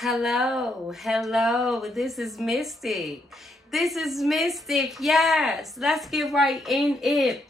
Hello, hello. This is Mystic. This is Mystic. Yes, let's get right in it.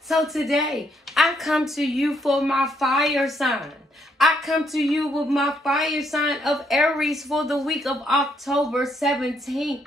So today, I come to you for my fire sign. I come to you with my fire sign of Aries for the week of October 17th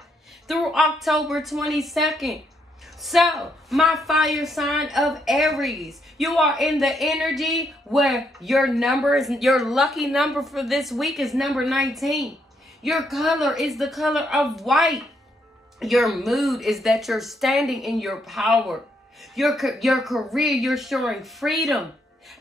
through October 22nd. So, my fire sign of Aries, you are in the energy where your number is your lucky number for this week is number 19. Your color is the color of white. Your mood is that you're standing in your power. Your your career, you're showing freedom.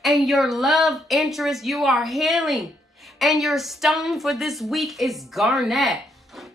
And your love interest, you are healing. And your stone for this week is garnet.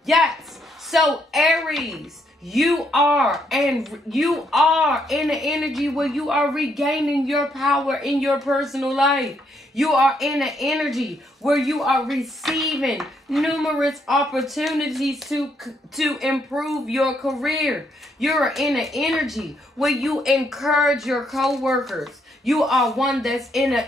Yes. So Aries, you are and you are in an energy where you are regaining your power in your personal life. You are in an energy where you are receiving numerous opportunities to to improve your career. You're in an energy where you encourage your coworkers. You are one that's in an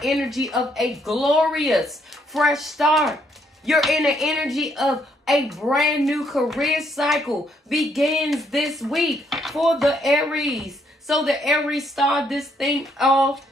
energy of a glorious fresh start. You're in an energy of a brand new career cycle begins this week for the Aries. So the Aries start this thing off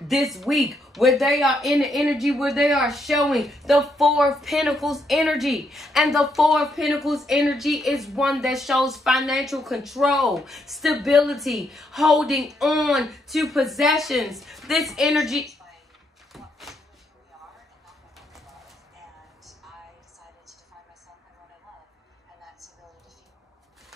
this week where they are in the energy where they are showing the four of pentacles energy and the four of pentacles energy is one that shows financial control stability holding on to possessions this energy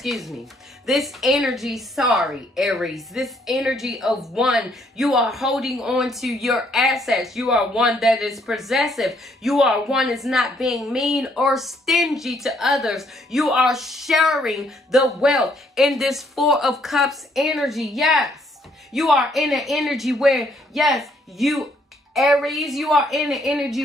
excuse me, this energy, sorry, Aries, this energy of one, you are holding on to your assets. You are one that is possessive. You are one that's not being mean or stingy to others. You are sharing the wealth in this Four of Cups energy. Yes, you are in an energy where, yes, you, Aries, you are in an energy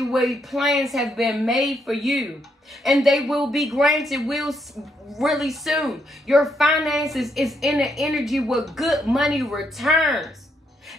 where plans have been made for you and they will be granted will really soon. Your finances is in an energy where good money returns.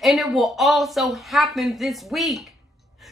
And it will also happen this week.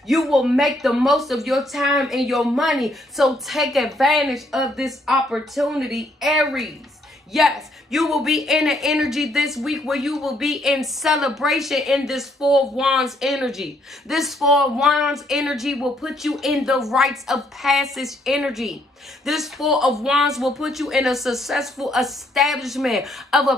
You will make the most of your time and your money. So take advantage of this opportunity, Aries. Yes, you will be in an energy this week where you will be in celebration in this Four of Wands energy. This Four of Wands energy will put you in the rites of passage energy. This Four of Wands will put you in a successful establishment of a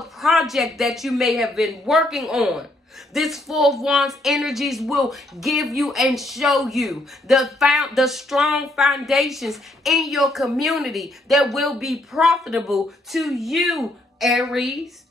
project that you may have been working on. This Four of Wands energies will give you and show you the found the strong foundations in your community that will be profitable to you, Aries.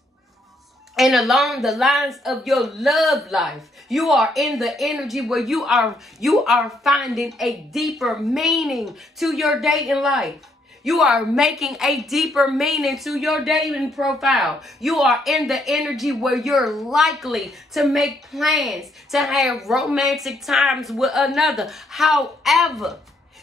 And along the lines of your love life, you are in the energy where you are you are finding a deeper meaning to your dating life. You are making a deeper meaning to your dating profile. You are in the energy where you're likely to make plans to have romantic times with another. However,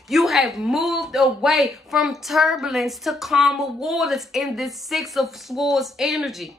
you have moved away from turbulence to calmer waters in this Six of Swords energy.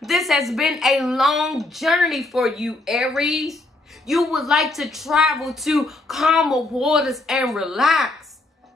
This has been a long journey for you, Aries. You would like to travel to calmer waters and relax.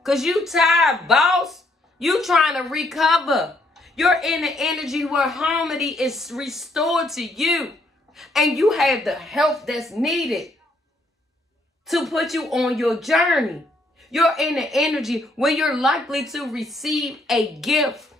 Cause you tired, boss. You trying to recover. You're in an energy where harmony is restored to you. And you have the help that's needed to put you on your journey. You're in an energy where you're likely to receive a gift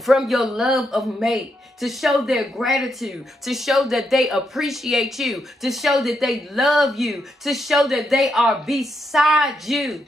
from your love of mate to show their gratitude, to show that they appreciate you, to show that they love you, to show that they are beside you.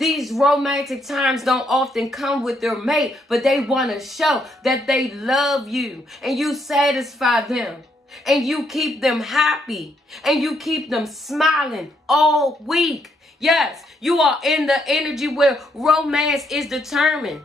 These romantic times don't often come with their mate, but they want to show that they love you and you satisfy them and you keep them happy and you keep them smiling all week. Yes, you are in the energy where romance is determined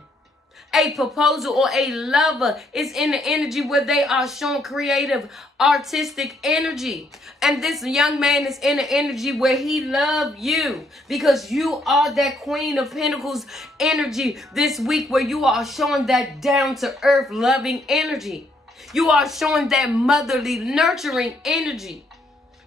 a proposal or a lover is in the energy where they are showing creative, artistic energy. And this young man is in the energy where he loves you because you are that queen of pentacles energy this week where you are showing that down to earth loving energy. You are showing that motherly, nurturing energy.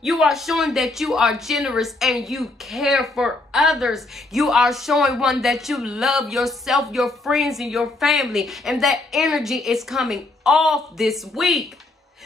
You are showing that you are generous and you care for others. You are showing one that you love yourself, your friends, and your family. And that energy is coming off this week.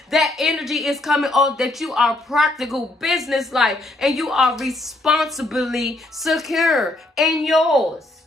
That energy is coming off that you are practical business life and you are responsibly secure in yours.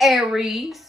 Aries.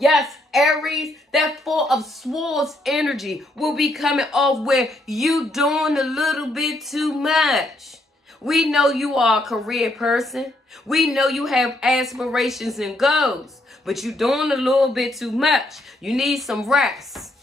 Yes, Aries, that Four of Swords energy will be coming off where you doing a little bit too much. We know you are a career person. We know you have aspirations and goals, but you doing a little bit too much. You need some rest.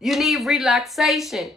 You need relaxation.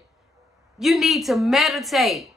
You need to meditate.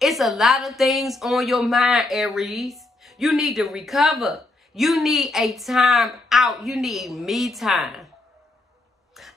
It's a lot of things on your mind, Aries. You need to recover. You need a time out. You need me time.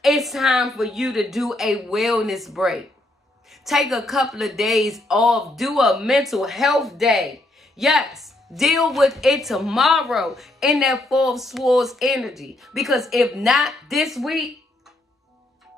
It's time for you to do a wellness break. Take a couple of days off. Do a mental health day. Yes, deal with it tomorrow in that full swords energy. Because if not this week,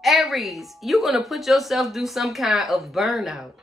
Aries, you're going to put yourself through some kind of burnout.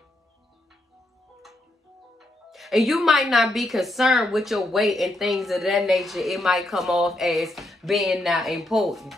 And you might not be concerned with your weight and things of that nature. It might come off as being not important.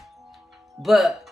But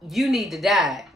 you need to diet.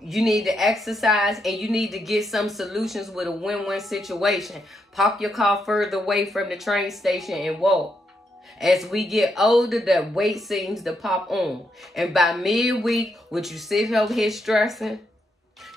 You need to exercise and you need to get some solutions with a win-win situation. Park your car further away from the train station and walk. As we get older, the weight seems to pop on. And by midweek, would you sit over here stressing?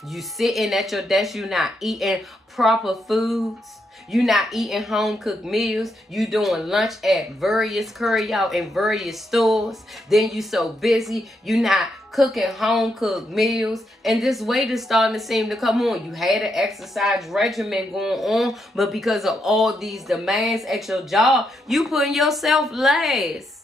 You sitting at your desk, you not eating proper foods. You not eating home cooked meals. You doing lunch at various curry out in various stores. Then you so busy, you not cooking home cooked meals. And this weight is starting to seem to come on. You had an exercise regimen going on, but because of all these demands at your job, you putting yourself last.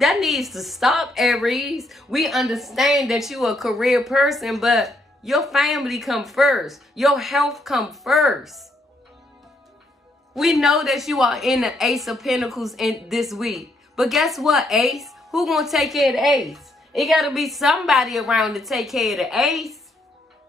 That needs to stop, Aries. We understand that you a career person, but your family come first. Your health come first. We know that you are in the Ace of Pentacles in this week. But guess what, Ace? Who gonna take care of the Ace? It gotta be somebody around to take care of the Ace.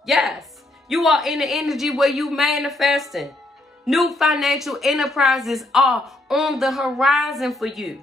Yes. You are in the energy where you manifesting. New financial enterprises are on the horizon for you.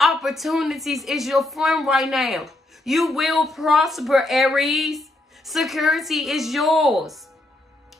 Opportunities is your friend right now. You will prosper, Aries. Security is yours.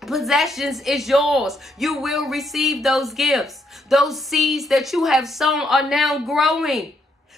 Possessions is yours. You will receive those gifts. Those seeds that you have sown are now growing.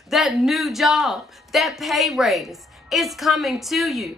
That new job, that pay raise is coming to you.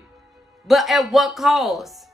But at what cost?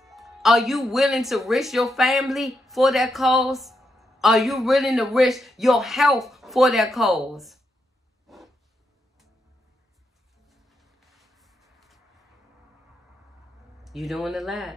Are you willing to risk your family for that cause? Are you willing to risk your health for that cause? You're doing a lot.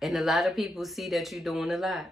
And a lot of people see that you're doing a lot.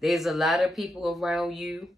There's a lot of people around you.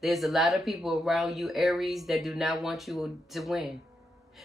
There's a lot of people around you, Aries, that do not want you to win.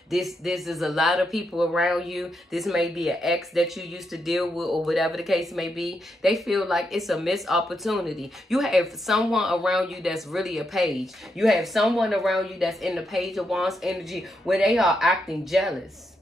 This this is a lot of people around you. This may be an ex that you used to deal with or whatever the case may be. They feel like it's a missed opportunity. You have someone around you that's really a page. You have someone around you that's in the page of wands energy where they are acting jealous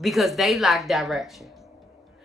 because they lack direction.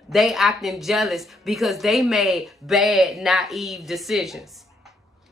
They acting jealous because they made bad, naive decisions.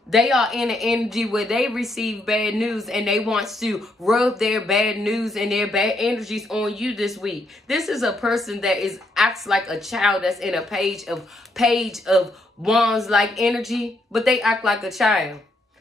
They are in an energy where they receive bad news and they want to rub their bad news and their bad energies on you this week. This is a person that is acts like a child that's in a page of page of wands like energy, but they act like a child.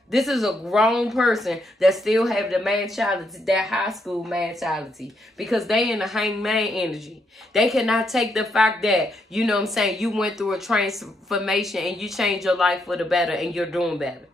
This is a grown person that still have the mentality, that high school mentality, because they in the hangman energy. They cannot take the fact that, you know what I'm saying, you went through a transformation and you changed your life for the better and you're doing better.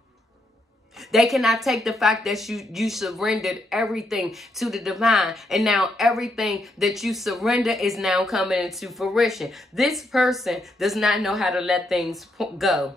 They cannot take the fact that you you surrendered everything to the divine and now everything that you surrender is now coming into fruition. This person does not know how to let things go.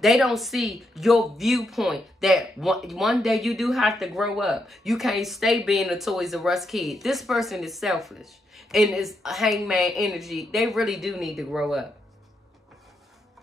They don't see your viewpoint that one, one day you do have to grow up. You can't stay being a Toys R Us kid. This person is selfish and is hangman energy. They really do need to grow up.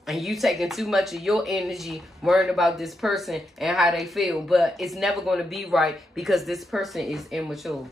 And you taking too much of your energy worrying about this person and how they feel. But it's never going to be right because this person is immature.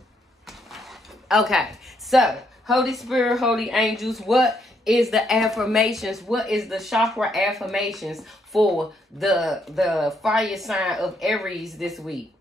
Okay, so Holy Spirit, Holy Angels, what is the affirmations? What is the chakra affirmations for the the fire sign of Aries this week?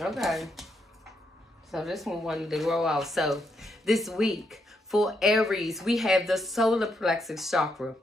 Okay. So this one wanted to grow out. So this week for Aries, we have the solar plexus chakra.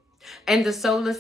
And the solar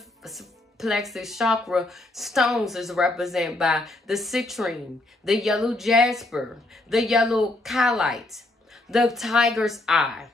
plexus chakra stones is represented by the citrine, the yellow jasper, the yellow kyanite, the tiger's eye,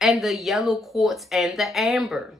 and the yellow quartz and the amber.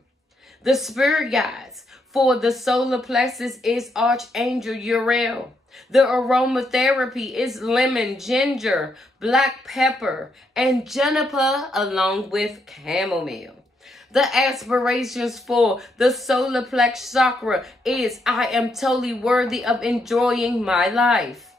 The spirit guides for the solar plexus is Archangel Uriel. The aromatherapy is lemon, ginger, black pepper, and juniper along with chamomile. The aspirations for the solar plex chakra is I am totally worthy of enjoying my life.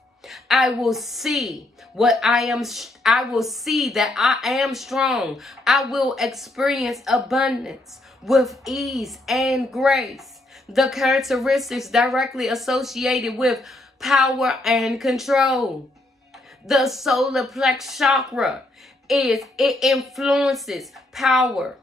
I will see what I am I will see that I am strong. I will experience abundance with ease and grace. The characteristics directly associated with power and control. The solar plex chakra is it influences power,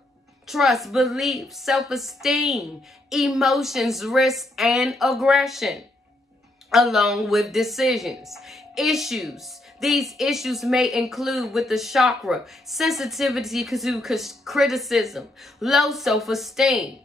trust, belief, self-esteem, emotions, risk, and aggression, along with decisions, issues. These issues may include with the chakra, sensitivity to criticism, low self-esteem,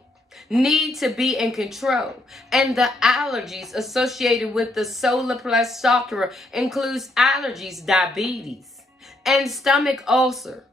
need to be in control. And the allergies associated with the solar plexus chakra includes allergies, diabetes, and stomach ulcer.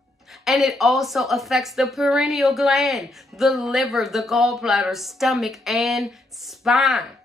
And it also affects the pineal gland, the liver, the gallbladder, stomach, and spine.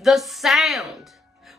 The sound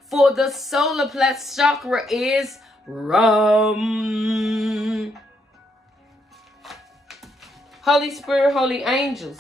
for the solar plexus chakra is rum. Holy Spirit, holy angels.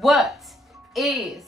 What is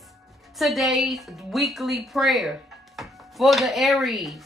today's weekly prayer for the Aries?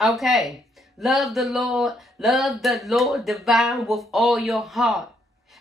Okay. Love the Lord. Love the Lord divine with all your heart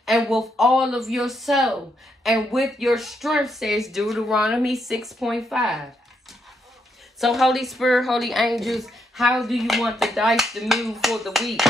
and with all of your soul and with your strength, says Deuteronomy 6.5. So, Holy Spirit, Holy Angels, how do you want the dice to move for the week?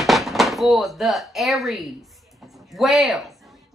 For the Aries. Well,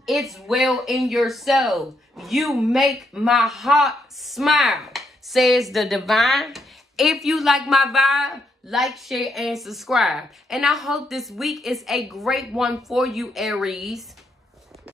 it's well in your soul. You make my heart smile, says the divine. If you like my vibe, like, share, and subscribe. And I hope this week is a great one for you, Aries.